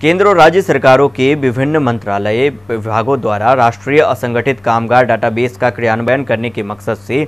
केंद्र और राज्य सरकारों के विभिन्न मंत्रालय विभागों द्वारा राष्ट्रीय असंगठित कामगार डाटाबेस का क्रियान्वयन करने के मकसद से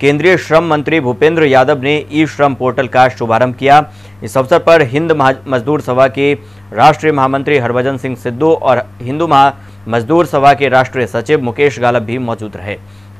केंद्रीय श्रम मंत्री भूपेंद्र यादव ने ई श्रम पोर्टल का शुभारंभ किया। इस अवसर पर हिंद मजदूर सभा के राष्ट्रीय महामंत्री हरभजन सिंह सिद्धू और हिंदू महा मजदूर सभा के राष्ट्रीय सचिव मुकेश गालब भी मौजूद रहे।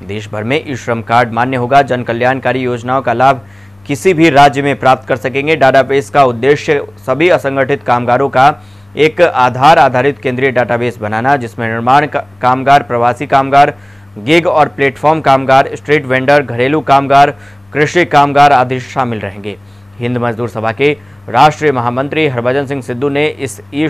देश भर में ई श्रम कार्ड मान्य होगा। जन कल्याणकारी योजनाओं का लाभ किसी भी राज्य में प्राप्त कर सकेंगे। डाटाबेस का उद्देश्य सभी असंगठित कामगारों का एक आधार आधारित केंद्रीय डाटाबेस बनाना, जिसमें निर्माण कामगार, प्रवासी कामगार गिग और प्लेटफॉर्म कामगार स्ट्रीट वेंडर घरेलू कामगार, कृषि कामगार आदि शामिल रहेंगे। हिंद मजदूर सभा के राष्ट्रीय महामंत्री हरभजन सिंह सिद्धू ने इस ई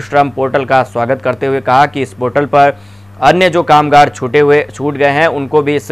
श्रम पोर्टल का स्वागत करते हुए कहा कि इस पोर्टल पर अन्य जो कामगार छूटे हुए, छूट गए हैं, उनको भी इस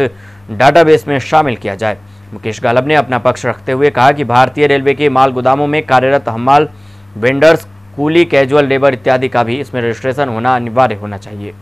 डाटाबेस में शामिल किया जाए। मुकेश गालब ने अपना पक्ष रखते हुए कहा कि भारतीय रेलवे के माल गोदामों में कार्यरत हमाल वेंडर्स कूली कैजुअल लेबर इत्यादि का भी इसमें रजिस्ट्रेशन होना अनिवार्य होना चाहिए।